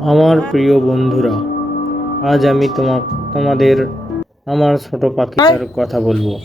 আমার প্রিয় বন্ধুরা, আজ আমি তোমা তোমাদের, আমার ছোট পাখিটার কথা বলব।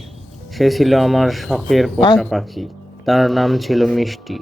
সে ছিল আমার শখের পোষা পাখি। তার নাম ছিল মিষ্টি।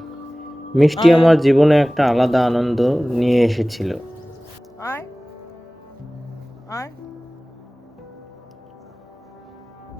মিষ্টি আমার জীবনে একটা আলাদা আনন্দ নিয়ে এসেছিল।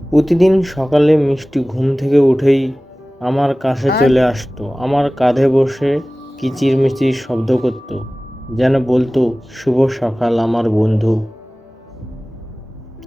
প্রতিদিন সকালে মিষ্টি ঘুম থেকে উঠেই আমার কাছে চলে আসতো। আমার কাঁধে বসে কিচিরমিচির শব্দ করত, যেন বলতো, শুভ সকাল আমার বন্ধু।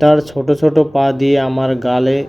তার ছোট ছোট পা দিয়ে আমার গালে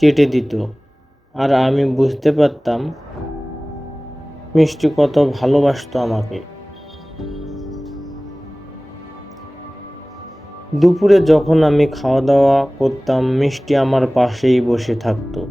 চেটে দিত। আর আমি বুঝতে পারতাম, মিষ্টি কত ভালোবাসত আমাকে। দুপুরে যখন আমি খাওয়া দাওয়া করতাম, মিষ্টি আমার পাশেই বসে থাকতো।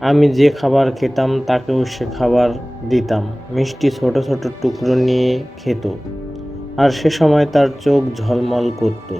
আমি যে খাবার খেতাম তাকেও সে খাবার দিতাম। মিষ্টি ছোট ছোট টুকরো নিয়ে খেত। আর সে সময় তার চোখ ঝলমল করত।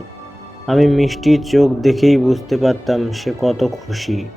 আমি মিষ্টির চোখ দেখেই বুঝতে পারতাম সে কত খুশি।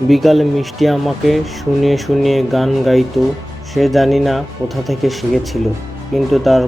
বিকালে মিষ্টি আমাকে শুনিয়ে শুনিয়ে গান গাইতো। সে জানি না কোথা থেকে শিখেছিল, কিন্তু তার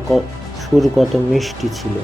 সুর কত মিষ্টি ছিল।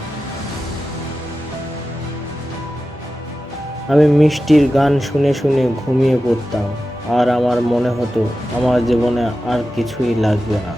আমি মিষ্টির গান শুনে শুনে ঘুমিয়ে পড়তাম, আর আমার মনে হতো আমার জীবনে আর কিছুই লাগবে না।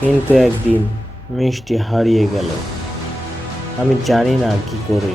কিন্তু একদিন মিষ্টি হারিয়ে গেল। আমি জানি না কি করে।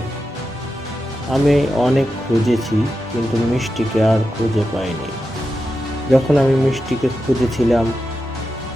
আমি অনেক খুঁজেছি, কিন্তু মিষ্টিকে আর খুঁজে পাইনি। যখন আমি মিষ্টিকে খুঁজেছিলাম,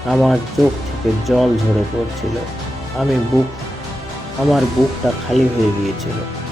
আমার চোখ থেকে জল ঝরে পড়ছিল। আমি বুক, আমার বুকটা খালি হয়ে গিয়েছিল।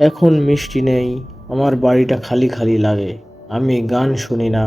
এখন মিষ্টি নেই, আমার বাড়িটা খালি খালি লাগে, আমি গান শুনি না।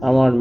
আমার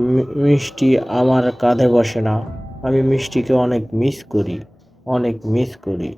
মিষ্টি আমার কাঁধে বসে না, আমি মিষ্টিকে অনেক মিস করি, অনেক মিস করি।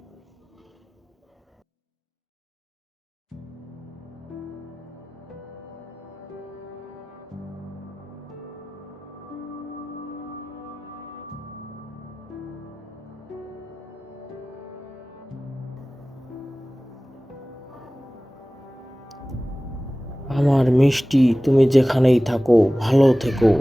আমার মিষ্টি তুমি যেখানেই থাকো ভালো থেকো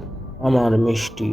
আমার মিষ্টি।